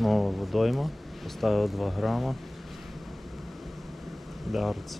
Нова водойма. Поставив 2 грама.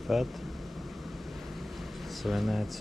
Fat. Свинець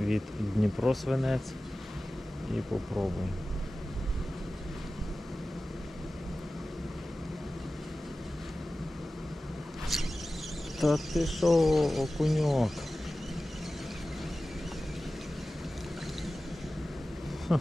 від Дніпро свинець. І попробуй. Та ти що, окуньок? Ха,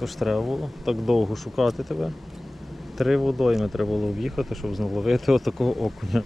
То ж треба було так довго шукати тебе. Три водойми треба було об'їхати, щоб зловити отакого окуня.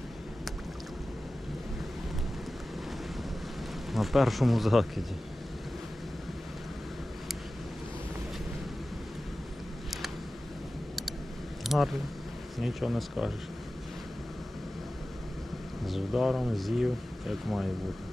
На першому закиді. Гарно, нічого не скажеш. З ударом, з'їв, як має бути.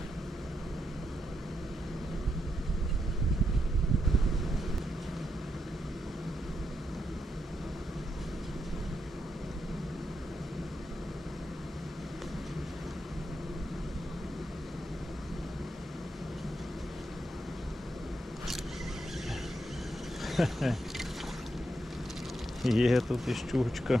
Є тут і щучка.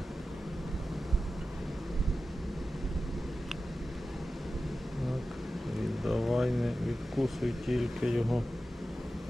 Так, віддавай, не відкусуй тільки його.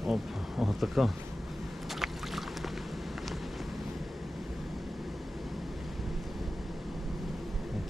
Оп, отака.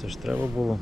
Це ж треба було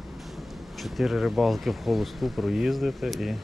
чотири рибалки в холосту проїздити і,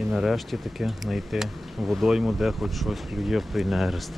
і нарешті таки знайти водойму, де хоч щось клює в.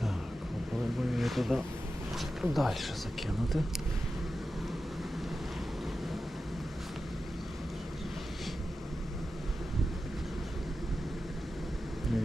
Так, попробую я туди далі закинути.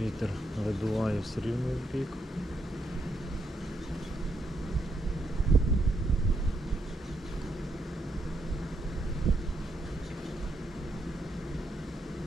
Вітер видуває все рівно в бік.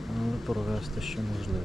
Але провести ще можливо.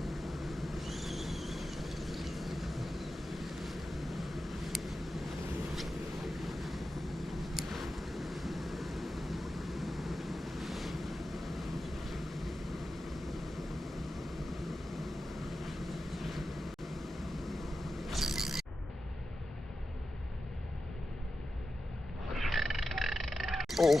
Ох.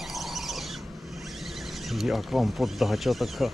Як вам подача така?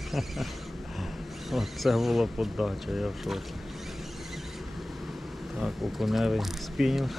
Оце була подача, я в шоці. Так, окуневий спінінг,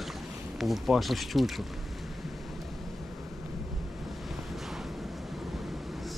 лупаша щучок.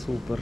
Супер.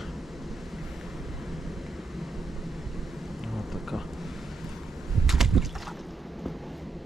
Отака.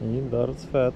І Fat.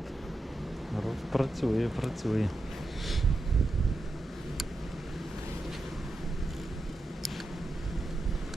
Працює, працює.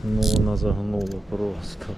Ну вона загнула просто.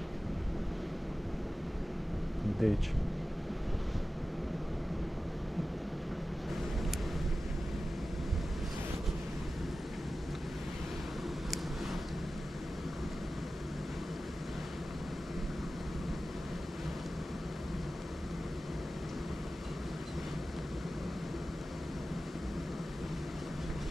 Дич.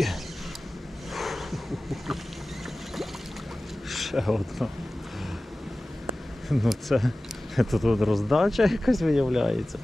І... Ще одна. Ну це, тут роздача якась виявляється.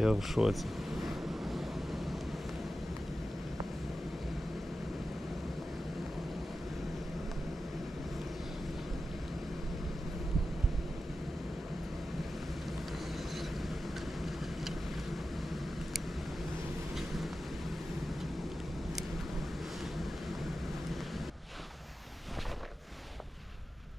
Я в шоці.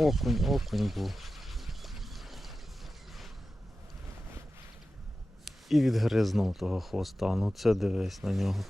Окунь, окунь був. І відгризнув того хвоста. Ну це дивись на нього.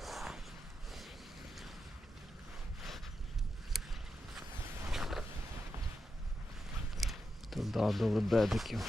Туди до лебедиків.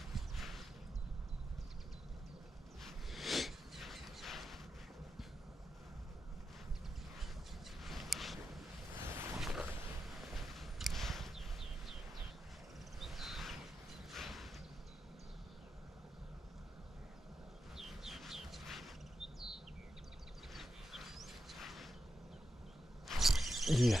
Є.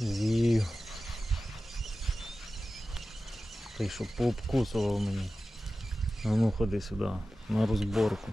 З'їв. Ти що пообкусував мені. А ну ходи сюди, на розборку.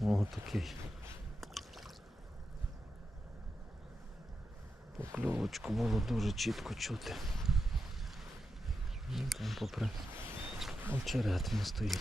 О, такий. Покльовочку було дуже чітко чути. Ну, там попри очерет не стоїть.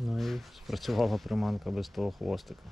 Ну і спрацювала приманка без того хвостика.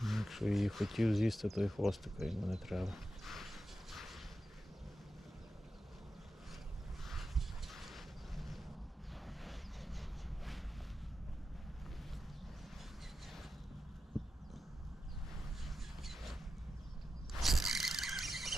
Ну, Якщо її хотів з'їсти, то і хвостика йому не треба.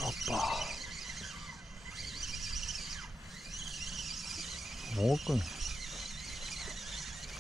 Опа. Окунь.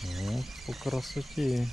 Вот по красоті.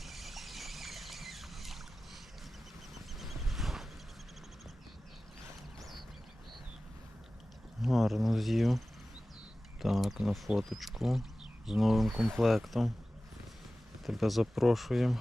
Гарно з'їв. Так, на фоточку з новим комплектом. Тебе запрошуємо.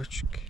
Пачки.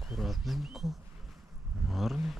Акуратненько. Гарно.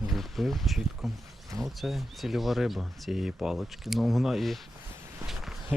Влупив чітко. Ну це цільова риба цієї палочки. Ну вона і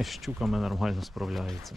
щуками нормально справляється.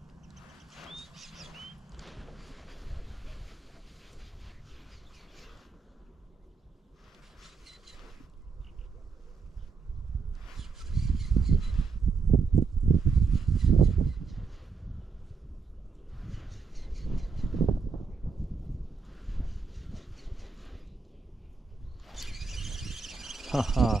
Ха-ха.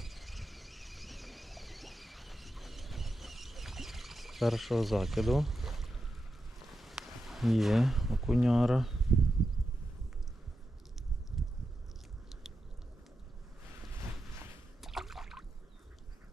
Першого закиду. Є окуняра.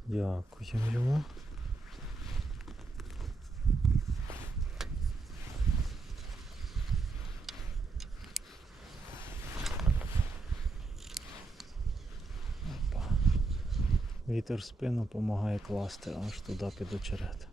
Дякуємо йому. Вітер спину допомагає класти аж туди під очерет.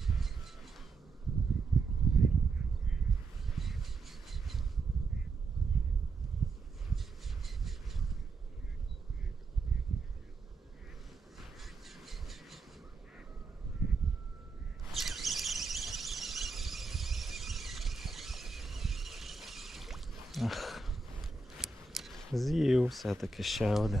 З'їв все-таки ще один.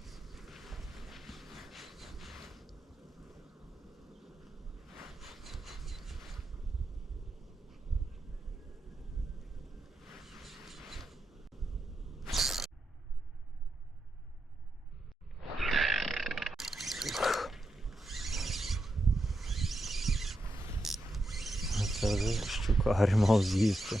Це вже щукар мав з'їсти.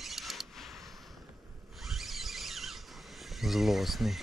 Злосний.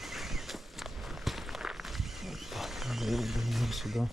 Опа, сюди.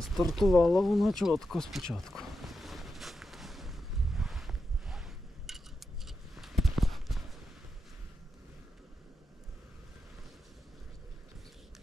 Стартувала вона чітко спочатку.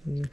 І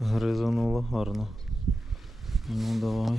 гризанула гарно. Ну давай.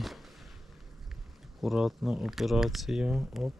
Акуратно операцію. Оп.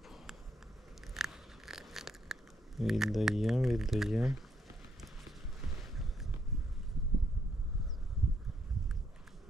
Віддаємо, віддаємо.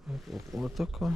Оп, отака.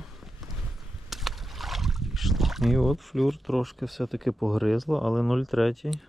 І от флюр трошки все-таки погризла, але 0,3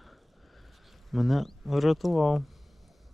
мене врятував.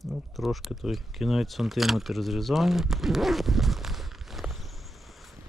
Ну, трошки той кінець сантиметр зрізаю.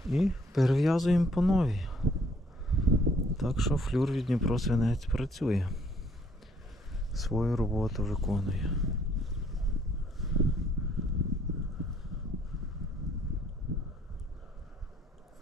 І перев'язуємо по новій. Так що флюр від Дніпро свинець працює. Свою роботу виконує.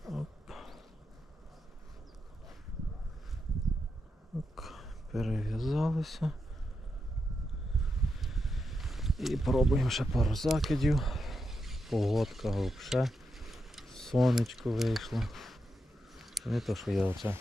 Оп. Так, перев'язалися. І пробуємо ще пару закидів. Погодка взагалі. Сонечко вийшло. Не то, що я оце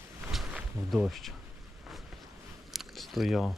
в дощ стояв.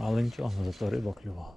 Але нічого, зато риба клювала.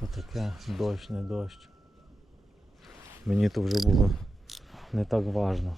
То таке дощ, не дощ. Мені то вже було не так важно.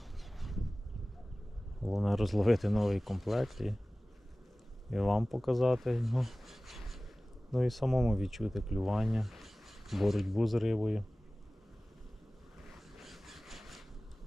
Головне розловити новий комплект і, і вам показати його. Ну і самому відчути клювання, боротьбу з рибою.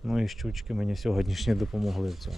Ну і щучки мені сьогоднішні допомогли в цьому.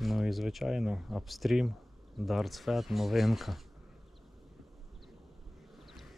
Ну і звичайно, апстрім, Fat, новинка.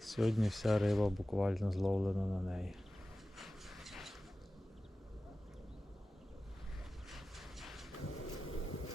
Сьогодні вся риба буквально зловлена на неї.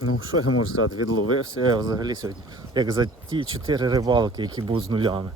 Ну, що я можу сказати, відловився я взагалі сьогодні, як за ті чотири рибалки, які був з нулями.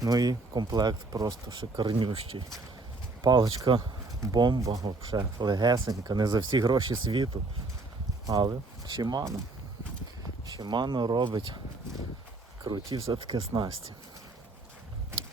Ну і комплект просто шикарнющий. Паличка бомба, взагалі легесенька, не за всі гроші світу. Але Shimano. Shimano робить круті все-таки снасті.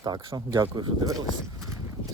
Так що, дякую, що дивились.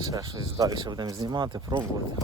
Ще щось далі будемо знімати, пробувати.